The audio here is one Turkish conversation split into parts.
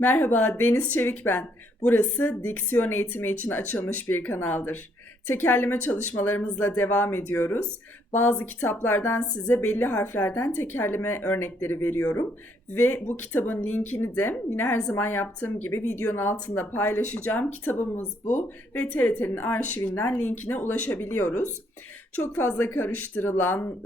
Merhaba, Deniz Çevik ben. Burası diksiyon eğitimi için açılmış bir kanaldır. Tekerleme çalışmalarımızla devam ediyoruz. Bazı kitaplardan size belli harflerden tekerleme örnekleri veriyorum. Ve bu kitabın linkini de yine her zaman yaptığım gibi videonun altında paylaşacağım. Kitabımız bu ve TRT'nin arşivinden linkine ulaşabiliyoruz. Çok fazla karıştırılan,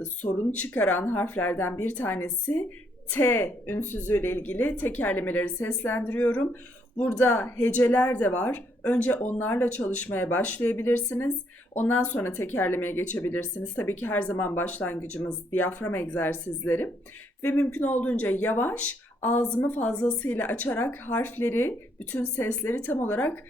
sorun çıkaran harflerden bir tanesi T ünsüzüyle ilgili tekerlemeleri seslendiriyorum. Burada heceler de var. Önce onlarla çalışmaya başlayabilirsiniz. Ondan sonra tekerlemeye geçebilirsiniz. Tabii ki her zaman başlangıcımız diyafram egzersizleri. Ve mümkün olduğunca yavaş, ağzımı fazlasıyla açarak harfleri, bütün sesleri tam olarak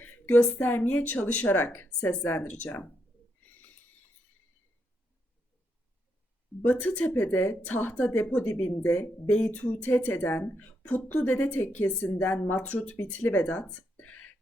göstermeye çalışarak seslendireceğim. Batı tepede tahta depo dibinde beytutet eden putlu dede tekkesinden matrut bitli Vedat,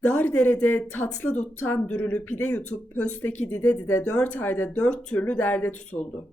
dar derede tatlı duttan dürülü pide yutup pösteki dide dide dört ayda dört türlü derde tutuldu.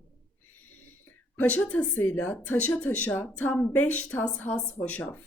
Paşa tasıyla taşa taşa tam beş tas has hoşaf.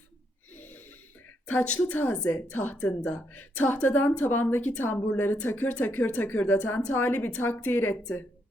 Taçlı taze tahtında, tahtadan tabandaki tamburları takır takır takırdatan talibi takdir etti.''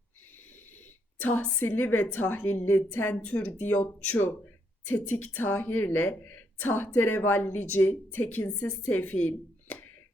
Tahsilli ve tahlilli tentür diyotçu tetik tahirle tahterevallici tekinsiz tevfiil,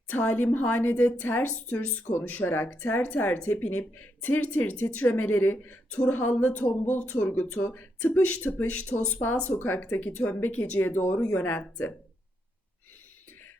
talimhanede ters türs konuşarak ter ter tepinip tir tir titremeleri Turhallı tombul Turgut'u tıpış tıpış Tosbağa sokaktaki tömbekeciye doğru yöneltti.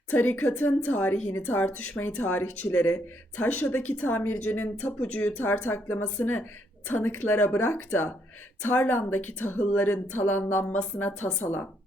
Tarikatın tarihini tartışmayı tarihçilere, taşradaki tamircinin tapucuyu tartaklamasını tanıklara bırak da tarlandaki tahılların talanlanmasına tasalan.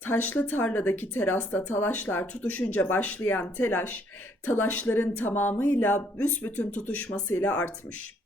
Taşlı tarladaki terasta talaşlar tutuşunca başlayan telaş, talaşların tamamıyla büsbütün tutuşmasıyla artmış.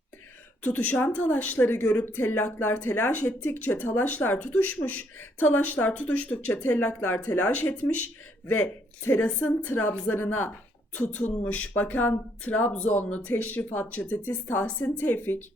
Tutuşan talaşları görüp tellaklar telaş ettikçe talaşlar tutuşmuş, talaşlar tutuştukça tellaklar telaş etmiş ve terasın trabzanına tutunmuş bakan Trabzonlu teşrifatçı Tetiz Tahsin Tevfik,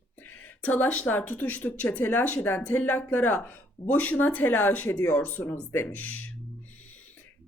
talaşlar tutuştukça telaş eden tellaklara boşuna telaş ediyorsunuz demiş.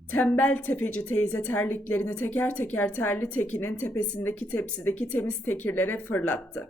Tembel tepeci teyze terliklerini teker teker terli tekinin tepesindeki tepsideki temiz tekirlere fırlattı.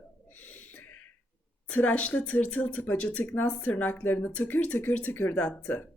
Tıraşlı tırtıl tıpacı tıknaz tırnaklarını tıkır tıkır tıkırdattı.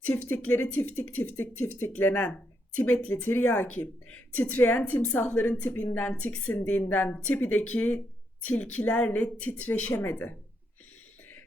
Tiftikleri tiftik tiftik tiftiklenen, Tibetli tiryaki, titreyen timsahların tipinden tiksindiğinden tipideki tilkilerle titreşemedi.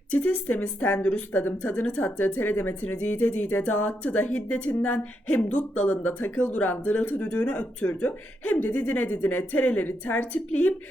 Titiz temiz tendürüst tadım tadını tattığı teredemetini dide dide dağıttı da hiddetinden hem dut dalında takıl duran dırıltı düdüğünü öttürdü hem de didine didine tereleri tertipleyip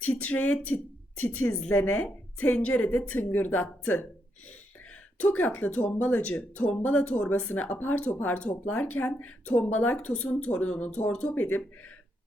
titreye tit titizlene tencerede tıngırdattı. Tokatlı tombalacı tombala torbasını apar topar toplarken tombalak tosun torununu tortop edip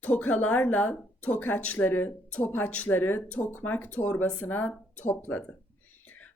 tokalarla tokaçları, topaçları tokmak torbasına topladı.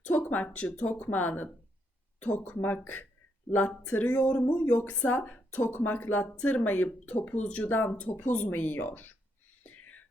Tokmakçı tokmağını tokmaklattırıyor mu yoksa tokmaklattırmayıp topuzcudan topuz mu yiyor?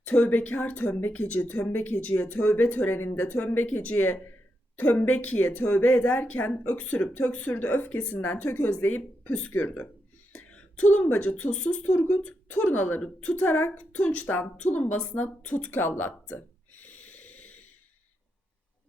Tövbekar tömbekeci tömbekeciye tövbe töreninde tömbekeciye tömbekiye tövbe ederken öksürüp töksürdü öfkesinden töközleyip püskürdü. Tulumbacı tuzsuz Turgut turnaları tutarak tunçtan tulumbasına tutkallattı.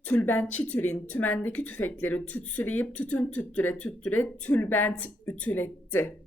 Tülbentçi Tülin tümendeki tüfekleri tütsüleyip tütün tüttüre tüttüre tülbent ütületti.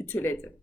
Ütüledi.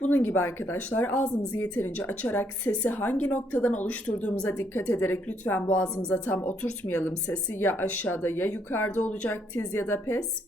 Bunun gibi arkadaşlar ağzımızı yeterince açarak sesi hangi noktadan oluşturduğumuza dikkat ederek lütfen boğazımıza tam oturtmayalım sesi. Ya aşağıda ya yukarıda olacak tiz ya da pes.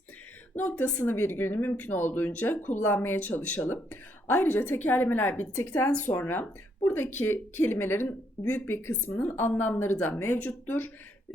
Noktasını virgülünü mümkün olduğunca kullanmaya çalışalım. Ayrıca tekerlemeler bittikten sonra buradaki kelimelerin büyük bir kısmının anlamları da mevcuttur.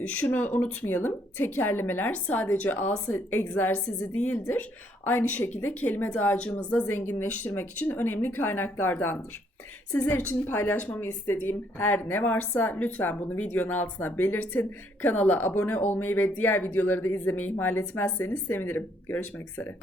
Şunu unutmayalım, tekerlemeler sadece ağız egzersizi değildir. Aynı şekilde kelime dağarcığımızı da zenginleştirmek için önemli kaynaklardandır. Sizler için paylaşmamı istediğim her ne varsa lütfen bunu videonun altına belirtin. Kanala abone olmayı ve diğer videoları da izlemeyi ihmal etmezseniz sevinirim. Görüşmek üzere.